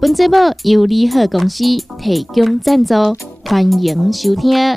本节目由利好公司提供赞助，欢迎收听。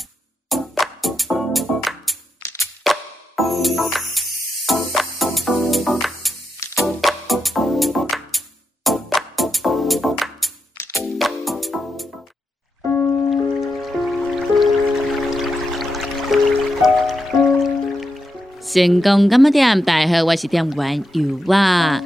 成功干么点？大家好，我是店员尤娃。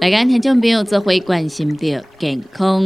来跟听众朋友做回关心的健康。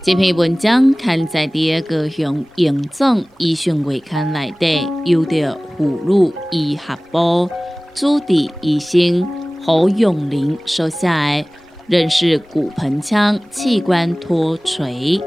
这篇文章刊载在高雄营总医学会刊内底，由着妇乳医学部主治医生侯永林所写的，认识骨盆腔器官脱垂。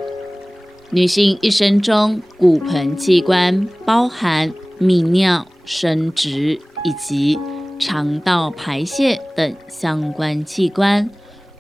女性一生中，骨盆器官包含泌尿、生殖以及。肠道排泄等相关器官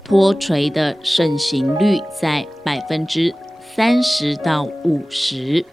脱垂的盛行率在百分之三十到五十，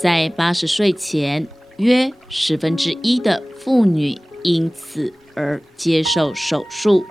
在八十岁前，约十分之一的妇女因此而接受手术，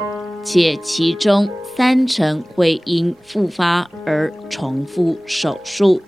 且其中三成会因复发而重复手术。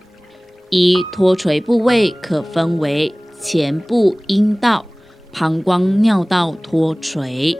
一脱垂部位可分为前部阴道。膀胱尿道脱垂、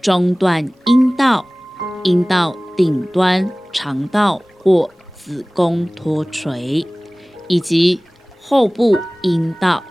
中段阴道、阴道顶端肠道或子宫脱垂，以及后部阴道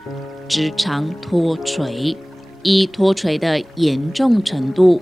直肠脱垂。依脱垂的严重程度，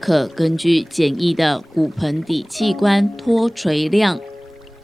可根据简易的骨盆底器官脱垂量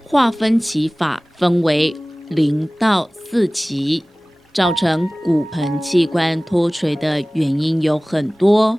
划分其法，分为零到四期。造成骨盆器官脱垂的原因有很多，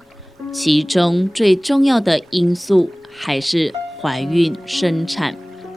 其中最重要的因素还是怀孕、生产、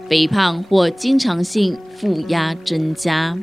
肥胖或经常性负压增加，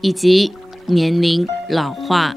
以及年龄老化。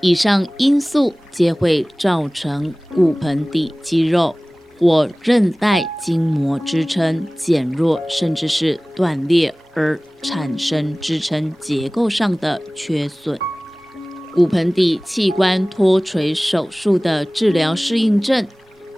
以上因素皆会造成骨盆底肌肉或韧带筋膜支撑减弱，甚至是断裂。而产生支撑结构上的缺损。骨盆底器官脱垂手术的治疗适应症，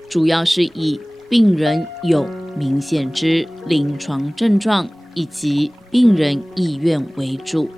主要是以病人有明显之临床症状以及病人意愿为主。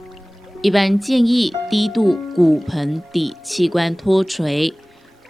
一般建议低度骨盆底器官脱垂，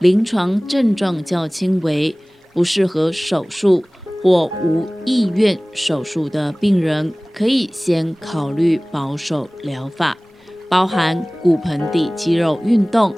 临床症状较轻微，不适合手术。或无意愿手术的病人，可以先考虑保守疗法，包含骨盆底肌肉运动，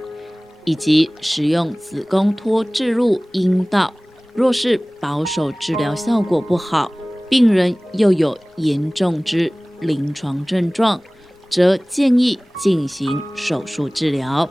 以及使用子宫托置入阴道。若是保守治疗效果不好，病人又有严重之临床症状，则建议进行手术治疗。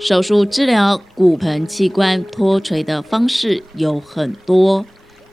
手术治疗骨盆器官脱垂的方式有很多。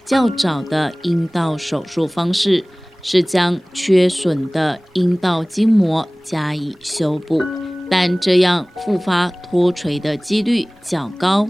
较早的阴道手术方式是将缺损的阴道筋膜加以修补，但这样复发脱垂的几率较高。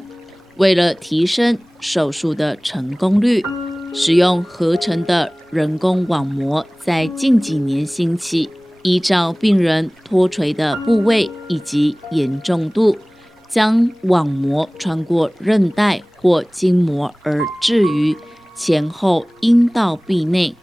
为了提升手术的成功率，使用合成的人工网膜在近几年兴起，依照病人脱垂的部位以及严重度，将网膜穿过韧带或筋膜而置于。前后阴道壁内，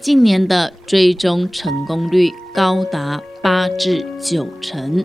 近年的追踪成功率高达八至九成。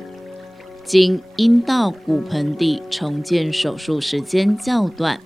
经阴道骨盆底重建手术时间较短，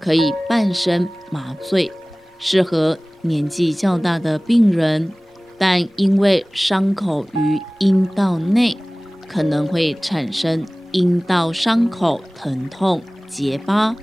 可以半身麻醉，适合年纪较大的病人。但因为伤口于阴道内，可能会产生阴道伤口疼痛、结疤。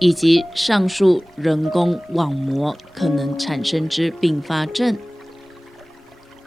以及上述人工网膜可能产生之并发症。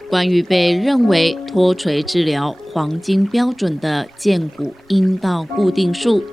关于被认为脱垂治疗黄金标准的剑骨阴道固定术，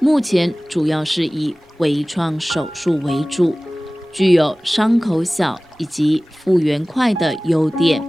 目前主要是以微创手术为主，具有伤口小、以及复原快的优点，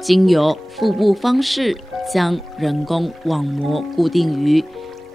经由腹部方式将人工网膜固定于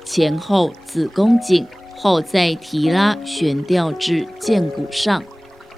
前后子宫颈后，再提拉悬吊至剑骨上。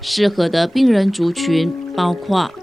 适合的病人族群包括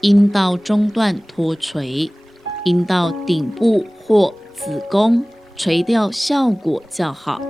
阴道中段脱垂、阴道顶部或子宫垂吊效果较好。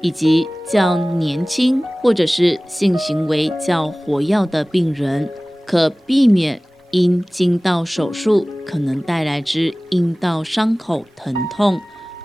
以及较年轻或者是性行为较活跃的病人，可避免因经道手术可能带来之阴道伤口疼痛，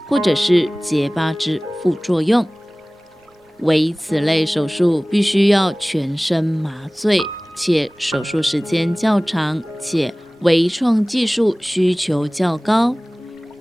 或者是结疤之副作用。为此类手术必须要全身麻醉，且手术时间较长，且微创技术需求较高。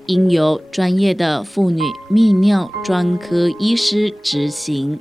应由专业的妇女泌尿专科医师执行。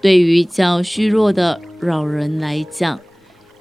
对于较虚弱的老人来讲，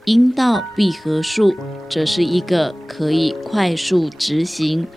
阴道闭合术则是一个可以快速执行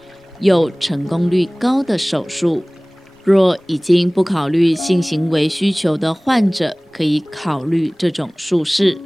又成功率高的手术。若已经不考虑性行为需求的患者，可以考虑这种术式。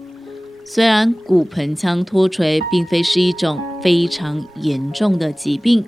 虽然骨盆腔脱垂并非是一种非常严重的疾病。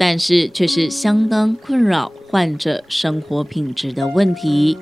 但是却是相当困扰患者生活品质的问题。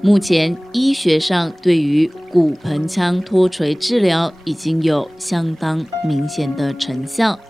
目前医学上对于骨盆腔脱垂治疗已经有相当明显的成效，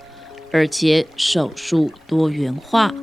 而且手术多元化，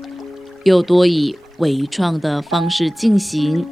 又多以微创的方式进行。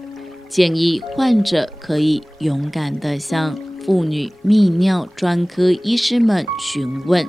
建议患者可以勇敢地向妇女泌尿专科医师们询问。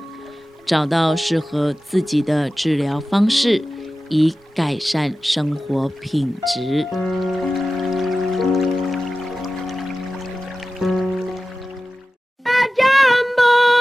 找到适合自己的治疗方式，以改善生活品质。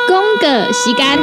公个时间，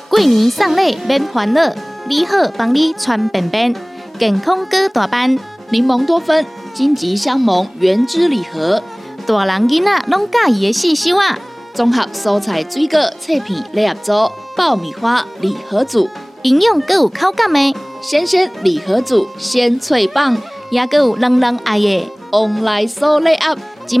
过年送礼免烦恼，你好帮你穿便便，健康哥大班。柠檬多酚、荆棘香檬原汁礼盒，大人囡仔拢喜欢的四收啊！综合蔬菜水果脆片礼盒组、爆米花礼盒组，营养更有口感的鲜鲜礼盒组鲜脆棒，也更有人人爱的旺来酥礼盒。今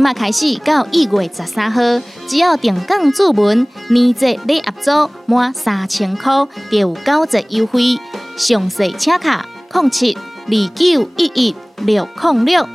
麦开始到一月十三号，只要定岗注文年节礼盒组满三千块，就有九折优惠。详细请卡控七。二九一一六零六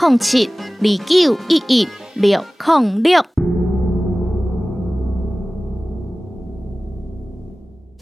零七二九一一六零六。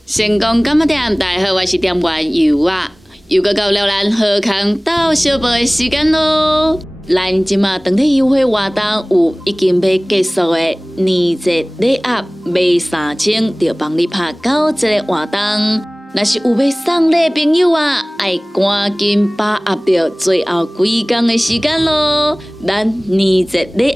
成功干么店？大家好，我是店员尤啊，又到到了咱好康到小报的时间咯。咱即马当天优惠活动有已经要结束的年节礼盒，买三千就帮你拍九折的活动。若是有要送礼朋友啊，爱赶紧把握到最后几工的时间咯。咱年节礼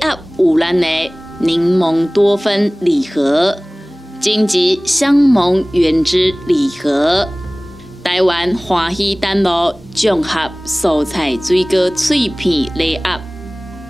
盒有咱的柠檬多酚礼盒、荆棘香檬原汁礼盒、台湾欢喜丹螺综合蔬菜水果脆片礼盒、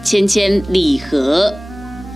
千千礼盒、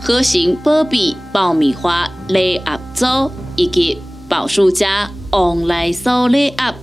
核型波比爆米花礼盒组以及宝树家。往来收礼盒，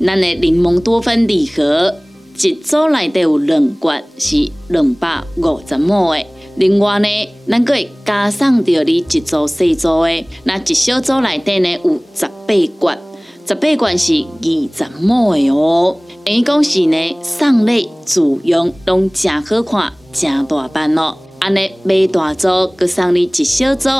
咱的柠檬多酚礼盒一组内底有两罐，是两百五十亩的。另外呢，咱阁会加送着你一组细组的，那一小组内底呢有十八罐，十八罐是二十亩的哦。等于讲是呢，送礼自用拢真好看，真大班咯。安尼买大组，阁送你一小组，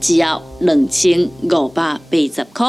只要两千五百八十块。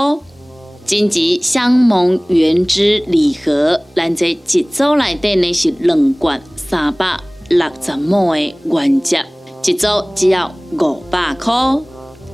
荆棘香檬原汁礼盒，咱这一组内底呢是两罐三百六十亩的原汁，一组只要五百块。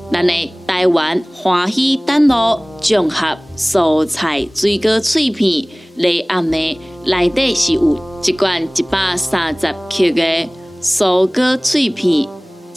咱的台湾欢喜丹螺综合蔬菜水果脆片礼盒呢，内底是有一罐一百三十克的蔬果脆片，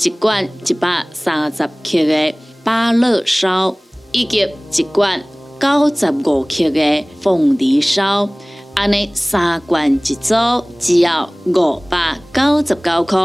一罐一百三十克的芭乐烧，以及一罐。九十五克的凤梨烧，安尼三罐一组，只要五百九十九块。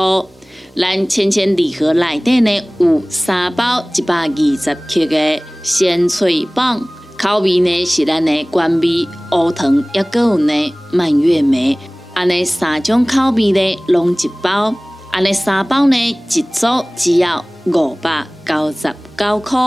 咱千千礼盒内底呢有三包一百二十克的鲜脆棒，口味呢是咱的关味、乌糖，也有呢蔓越莓，安尼三种口味呢拢一包，安尼三包呢一组只要五百九十九块。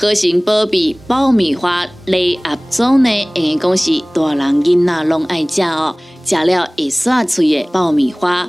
核心宝贝爆米花礼盒装呢，应该讲是大人囡仔拢爱食哦，食了会刷嘴的爆米花，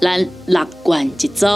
咱六罐一组，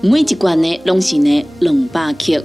每一罐呢拢是呢两百克，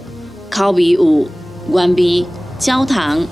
口味有原味、焦糖、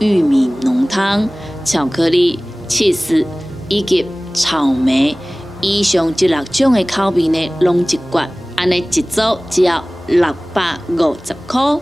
玉米浓汤、巧克力、起司以及草莓，以上这六种的口味呢，拢一罐，安尼一组只要六百五十块。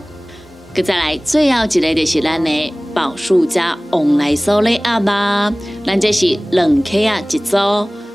佮再来，最后一个就是咱的宝树加旺来酥礼盒啦。咱这是两克啊一组，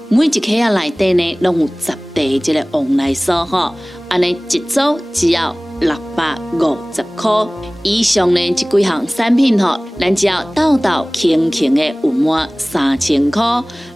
每一克啊内底呢，拢有十袋这个旺来酥吼。安尼一组只要六百五十块。以上呢这几项产品吼，咱只要豆豆轻轻的有满三千块，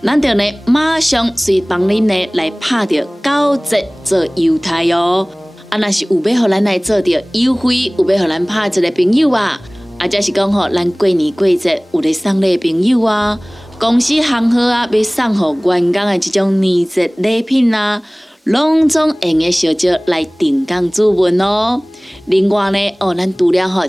咱就呢马上随帮恁呢来拍着九折做优待哟。啊，若是有要互咱来做着优惠，有要互咱拍一个朋友啊，啊，则是讲吼，咱过年过节有咧送礼朋友啊，公司行好啊，要送互员工的这种年节礼品啊，拢总用个小招来定岗主文哦。另外呢，哦，咱除了吼一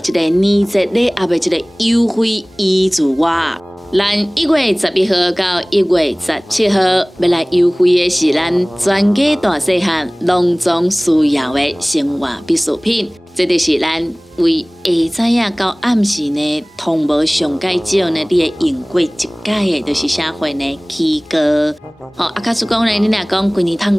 个年节礼盒的一个优惠以之外，咱一月十一号到一月十七号要来优惠的是咱全家大细汉隆重需要的生活必需品，这就是咱为下早呀到暗时呢，同无上介少呢，你会用过一届的，就是社会呢起歌。好，阿卡叔讲呢，你若讲过年冬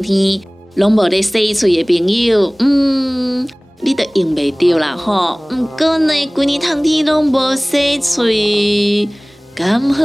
天拢无咧洗喙的朋友，嗯，你都用袂着啦吼。毋过呢，过年冬天拢无洗喙。刚好，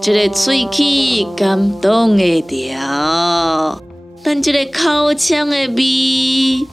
这个喙齿感动会着，但这个口腔的味，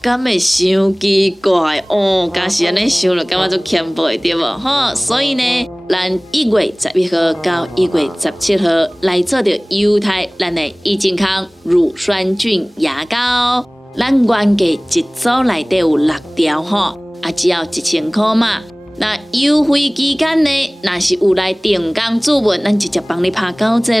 敢会伤奇怪哦。假是安尼想了，感觉就欠背对无？吼，所以呢，咱一月十一号到一月十七号来做着犹太咱的益健康乳酸菌牙膏，咱原价一组内底有六条吼，啊，只要一千块嘛。那优惠期间呢？若是有来定岗注文，咱直接帮你拍九折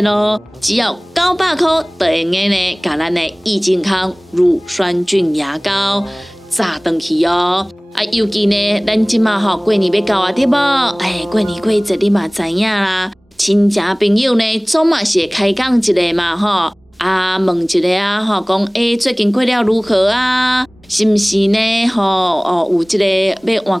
咯。只要九百块，就用个呢，甲咱的益健康乳酸菌牙膏炸登去哦。啊，尤其呢，咱即马吼过年要到啊，对无？哎，过年过节你嘛知影啦，亲戚朋友呢总嘛是开讲一个嘛吼，啊问一个啊吼，讲哎最近过了如何啊？是毋是呢？吼哦，有即个要换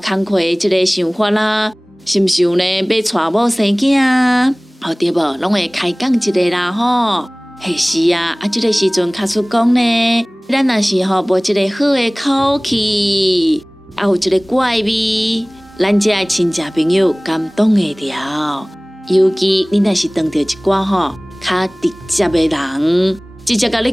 工课即个想法啦？是毋是有呢？要娶某生囝？好对无？拢会开讲一个啦吼。嘿是啊，啊即个时阵较出讲呢，咱若是吼无一个好诶口气，啊有一个怪味，咱遮诶亲戚朋友感动会了。尤其你若是当着一寡吼较直接诶人，直接甲你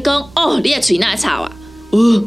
讲哦，你诶喙哪臭啊？哦。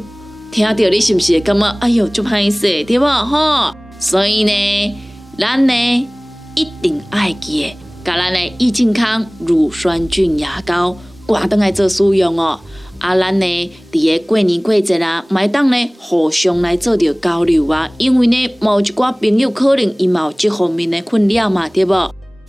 听到你是不是感觉哎呦就歹势对无吼？所以呢，咱呢一定爱记，甲咱的益健康乳酸菌牙膏挂登来做使用哦。啊，咱呢伫个过年过节啊，买当呢互相来做着交流啊。因为呢，某一寡朋友可能伊有这方面的困扰嘛，对无？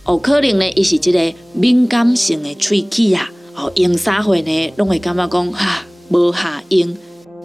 哦，可能呢伊是即个敏感性的喙齿啊，哦用啥货呢，拢会感觉讲哈无下用。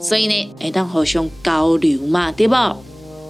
所以呢，会当互相交流嘛，对不？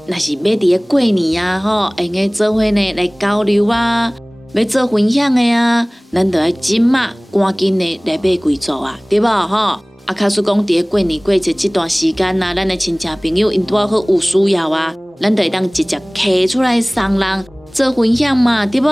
那是要伫个过年啊，吼，会用做伙呢来交流啊，要做分享的啊，咱就要即马赶紧的来买贵做啊，对不？吼，啊，卡叔讲伫个过年过节这段时间啊，咱的亲戚朋友因多好有需要啊，咱就会当直接摕出来送人做分享嘛，对不？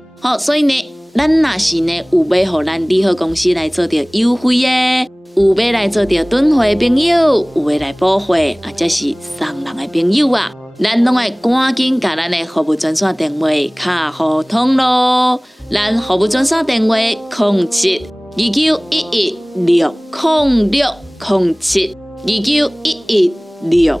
好，所以呢，咱若是呢有要互咱利好公司来做着优惠的。有要来做着囤货朋友，有要来补货，或者是送人的朋友啊，咱拢会赶紧甲咱的服务专线电话卡互通咯。咱服务专线电话：零七二九一一六零六零七二九一一六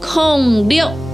零六。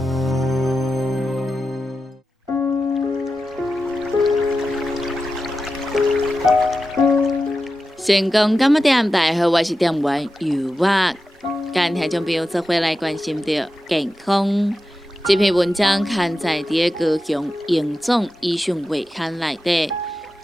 成功干么点？大家好，我是店员尤娃。今天听众朋友做回来关心着健康。这篇文章刊在第一个用严重医讯月刊内底，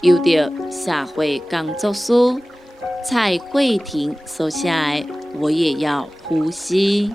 由着社会工作书蔡慧婷所写的《我也要呼吸》。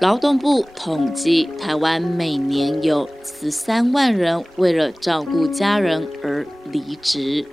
劳动部统计，台湾每年有十三万人为了照顾家人而离职，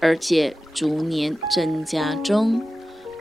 而且逐年增加中。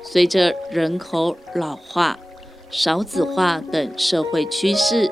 随着人口老化、少子化等社会趋势。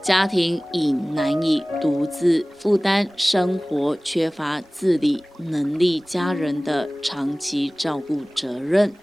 家庭已难以独自负担生活缺乏自理能力家人的长期照顾责任，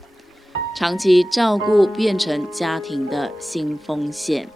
长期照顾变成家庭的新风险。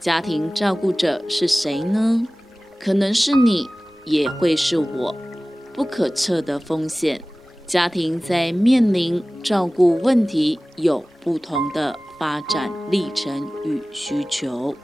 家庭照顾者是谁呢？可能是你，也会是我。不可测的风险，家庭在面临照顾问题有不同的发展历程与需求。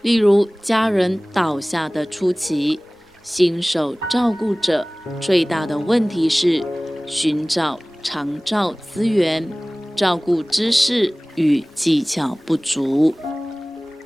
例如，家人倒下的初期，新手照顾者最大的问题是寻找长照资源，照顾知识与技巧不足。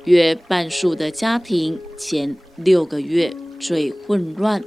约半数的家庭前六个月最混乱，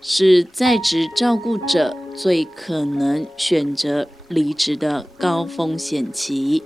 是在职照顾者最可能选择离职的高风险期。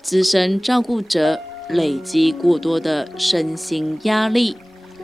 资深照顾者。累积过多的身心压力，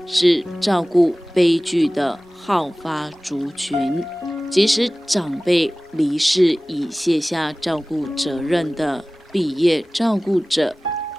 是照顾悲剧的好发族群。即使长辈离世已卸下照顾责任的毕业照顾者，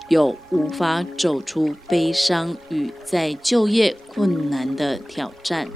有无法走出悲伤与再就业困难的挑战。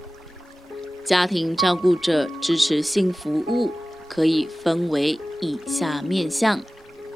家庭照顾者支持性服务可以分为以下面向：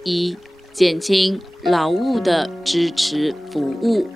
一。减轻劳务的支持服务，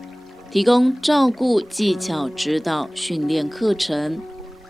提供照顾技巧指导训练课程，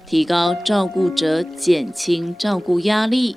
提高照顾者减轻照顾压力、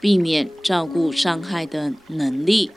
避免照顾伤害的能力，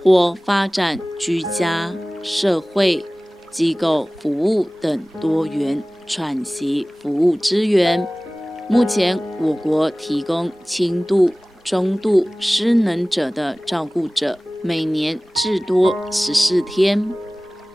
或发展居家、社会、机构服务等多元喘息服务资源。目前，我国提供轻度、中度失能者的照顾者。每年至多十四天，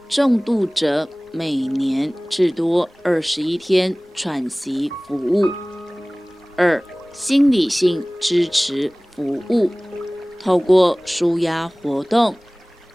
重度者每年至多二十一天喘息服务。二、心理性支持服务，透过舒压活动、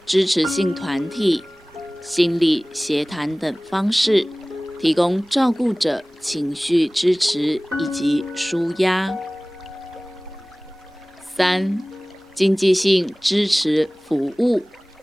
支持性团体、心理协谈等方式，提供照顾者情绪支持以及舒压。三。经济性支持服务，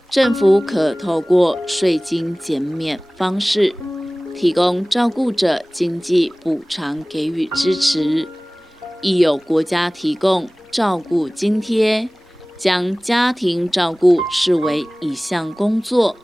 政府可透过税金减免方式，提供照顾者经济补偿给予支持；亦有国家提供照顾津贴，将家庭照顾视为一项工作，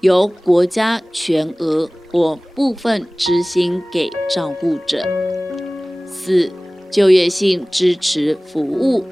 由国家全额或部分支薪给照顾者。四、就业性支持服务。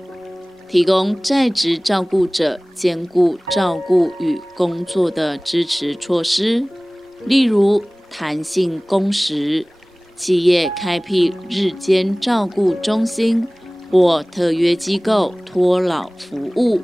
提供在职照顾者兼顾照顾与工作的支持措施，例如弹性工时、企业开辟日间照顾中心或特约机构托老服务，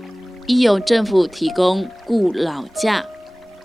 亦有政府提供顾老假、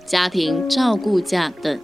家庭照顾假等。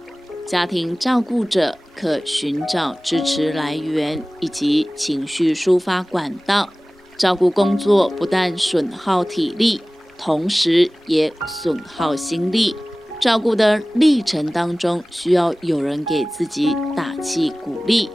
家庭照顾者可寻找支持来源以及情绪抒发管道。照顾工作不但损耗体力，同时也损耗心力。照顾的历程当中，需要有人给自己打气鼓励，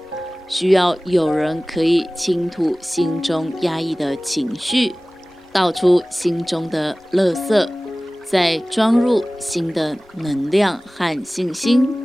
需要有人可以倾吐心中压抑的情绪，道出心中的垃圾，再装入新的能量和信心。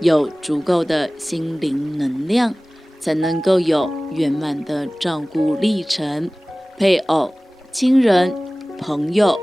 有足够的心灵能量。才能够有圆满的照顾历程，配偶、亲人、朋友、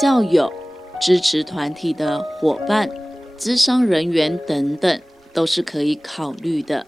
教友、支持团体的伙伴、资商人员等等，都是可以考虑的。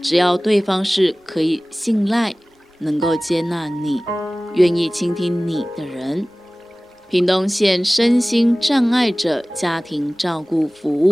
只要对方是可以信赖、能够接纳你、愿意倾听你的人。屏东县身心障碍者家庭照顾服务。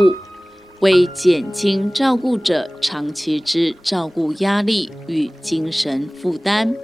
为减轻照顾者长期之照顾压力与精神负担，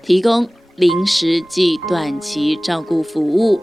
提供临时及短期照顾服务。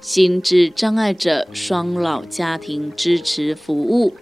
心智障碍者双老家庭支持服务，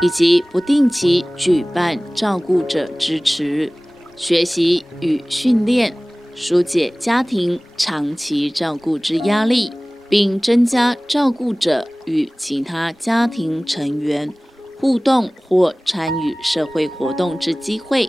以及不定期举办照顾者支持学习与训练，疏解家庭长期照顾之压力，并增加照顾者与其他家庭成员互动或参与社会活动之机会。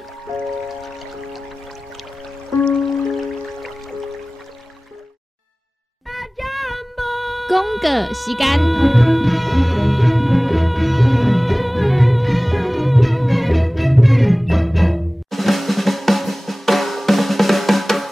公个时间，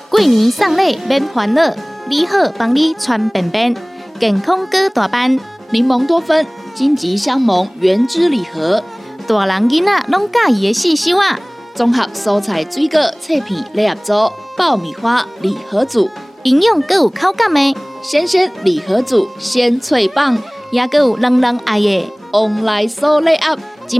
过年送礼免烦恼，你好帮你穿便便，健康哥大班，柠檬多酚，金桔香檬原汁礼盒，大人囡仔拢介意的四小啊，综合蔬菜水果脆片礼盒组，爆米花礼盒组，营养各有口感的。鲜鲜礼盒组鲜脆棒，也阁有人人爱的。旺来收礼盒。即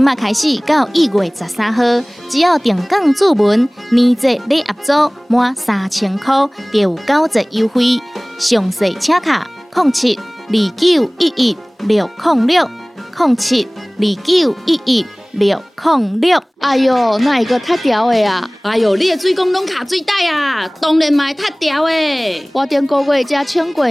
马开始到一月十三号，只要定岗注文年节礼盒组满三千块，就有九折优惠。详细请卡零七二九一一六零六零七二九一一。六控六，哎哟，那一个太屌的啊！哎哟，你的水工拢卡最大啊，当然卖太屌的。我顶个月才称过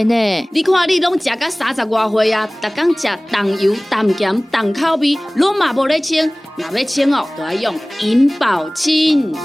呢。你看你拢食到三十外岁啊，逐天食重油、重咸、重口味，拢嘛无咧称。若要称哦，都要用银保清。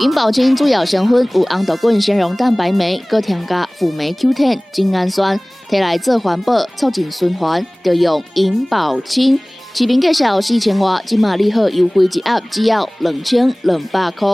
银保清主要成分有红豆根、纤溶蛋白酶，搁添加辅酶 Q10、精氨酸，摕来做环保、促进循环，就用银保清。市面介绍四千瓦，今马利好优惠一盒只要两千两百块。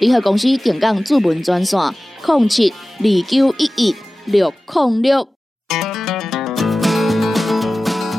利好公司定岗主文专线：零七二九一一六零六。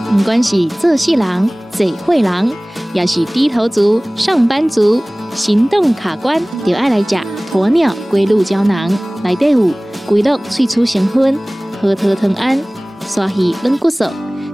不管是做事人、做会人，也是低头族、上班族，行动卡关，就爱来食鸵鸟龟鹿胶囊。内底有龟鹿萃取成分，核桃藤胺、刷鱼软骨素，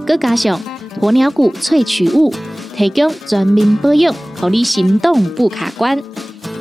佮加上。鸵鸟骨萃取物提供全面保养，让你行动不卡关。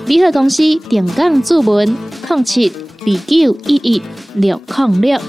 联合公司定岗注文：零七二九一一六零六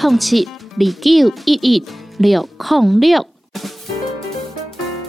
零七二九一一六零六。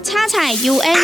叉彩 U N，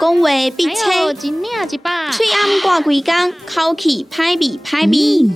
讲话必切，嘴暗挂几工，口气歹味歹味。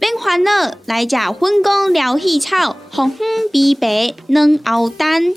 免烦恼，来食粉工疗气草，红粉枇杷软藕丹，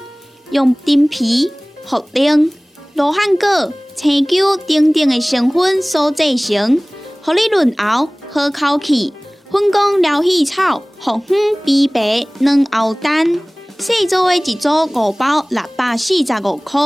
用丁皮、茯苓、罗汉果、青椒等等的成分所制成，合你润喉好口气。粉工疗气草，红粉枇杷软藕丹，细组的一组五包六百四十五块，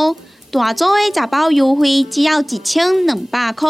大组的十包优惠只要一千两百块。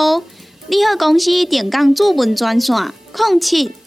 你好，公司电工主文专线：零七。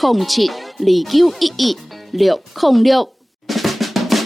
零七二九一一六零六。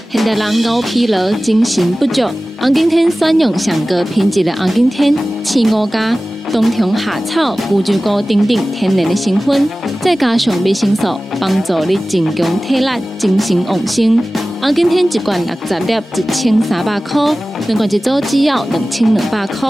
现代人熬疲劳、精神不足，红景天选用上个品质的红景天青五加冬虫夏草、乌鸡菇等等天然的成分，再加上维生素，帮助你增强体力、精神旺盛。红景天一罐六十粒，一千三百块；两罐一组，只要两千两百块。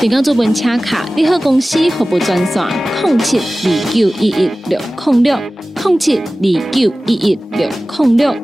订购做本车卡，你好公司服务专线：零七二九一一六零六零七二九一一六零六。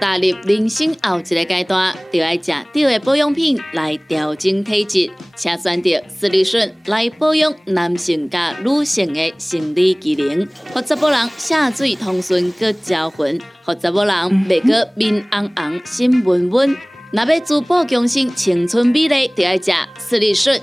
踏入人生后一个阶段，就要食对的保养品来调整体质，请选择斯利顺来保养男性加女性的生理机能，或者某人下水通顺个招魂，或者某人袂个面红红心温温。若要珠宝强身、青春美丽，就要食斯利顺。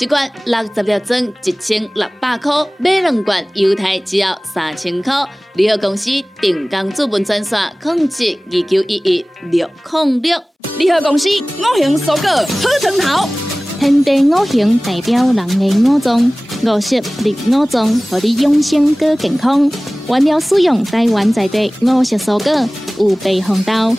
一罐六十粒装，一千六百块；买两罐，犹太只要三千块。联合公司定岗资本专线：控制二九一一六零六。联合公司五行蔬果好成头。天地五行代表人的五脏，五色绿五脏，让你养生更健康。原料使用台湾在地五色蔬果，有白红豆、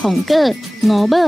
红果、五宝、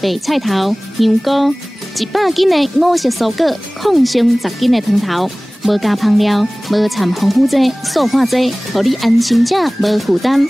白菜头、香菇，一百斤的五色蔬果，控上十斤的汤头，无加香料，无掺防腐剂、塑化剂，互你安心吃，无负担。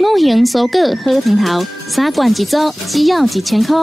五行蔬果好汤头，三罐一组，只要一千块。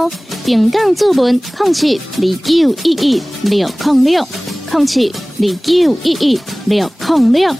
平港注文：控七二九一一六零六控七二九一一六零六。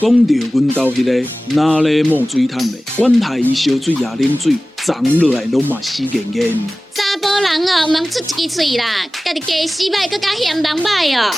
讲到阮兜迄个哪里冒水桶的，管他伊烧水也啉水，长落来拢嘛死严严。查甫人哦，忙出一支嘴啦，家己家洗歹，更加嫌人歹哦。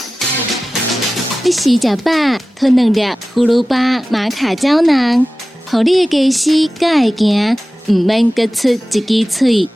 你食食饱，吞两粒葫芦巴、马卡胶囊，互你的家洗才会行，毋免各出一支嘴。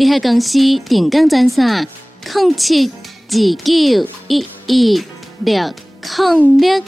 你喺公司定岗赞啥？零七二九一一六零六。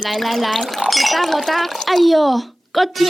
来来来，好打好打，哎哟，够痛！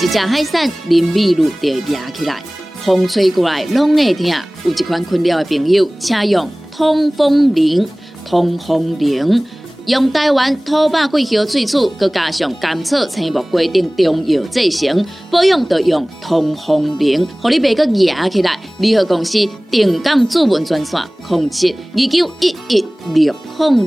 一只海扇淋米露就压起来，风吹过来拢会痛。有一款困扰的朋友，请用通风铃，通风铃。用台湾土白桂花萃取，佮加上甘草、青木规定中药制成，保养要用通风灵，互你袂佮压起来。联合公司定岗主文专线：控七二九一一六控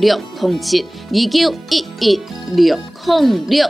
六控七二九一一六控六。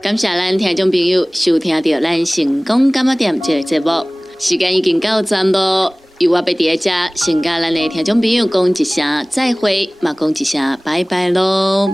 感谢咱听众朋友收听到咱成功感冒店这个节目。时间已经到站咯，由我别伫遮，先甲咱的听众朋友讲一声再会，嘛讲一声拜拜咯。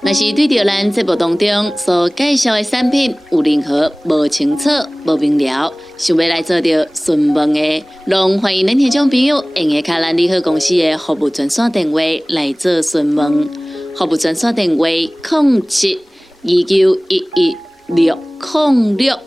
若是对着咱节目当中所介绍的产品有任何无清楚、无明了，想要来做着询问的，拢欢迎恁听众朋友用下卡咱利好公司的服务专线电话来做询问。服务专线电话：零七二九一一六零六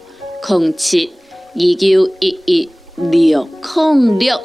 零七。二九一一六零六，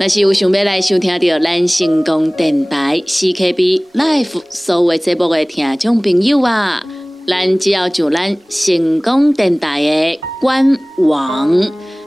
若是有想要来收听到咱成功电台 CKB Life 所有节目的听众朋友啊，咱只要就咱成功电台的官网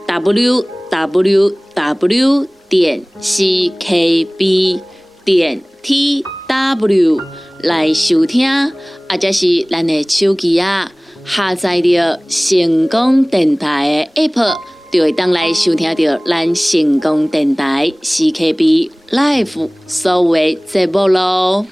w w w 点 c k b 点 t w 来收听，或者是咱的手机啊。下载着成功电台的 App，就会当来收听到咱成功电台 CKB Live 所有的节目咯。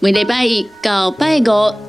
每礼拜一到拜五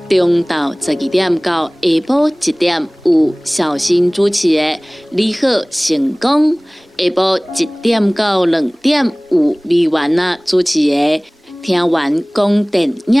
中昼十二点到下晡一点有小新主持的《你好成功》，下晡一点到两点有美文啊主持的《听完讲电影》。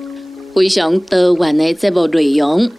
非常多元的节目内容，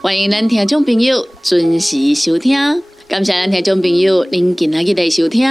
欢迎咱听众朋友准时收听。感谢咱听众朋友您今日的收听，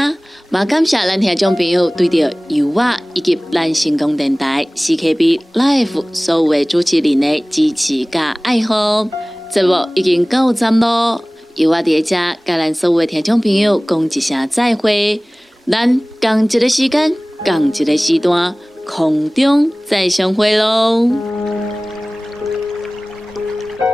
也感谢咱听众朋友对着由我以及咱成功电台 CKB Life 所有的主持人的支持加爱好。节目已经到站咯，由我伫遮甲咱所有的听众朋友讲一声再会，咱共一个时间，共一个时段，空中再相会喽。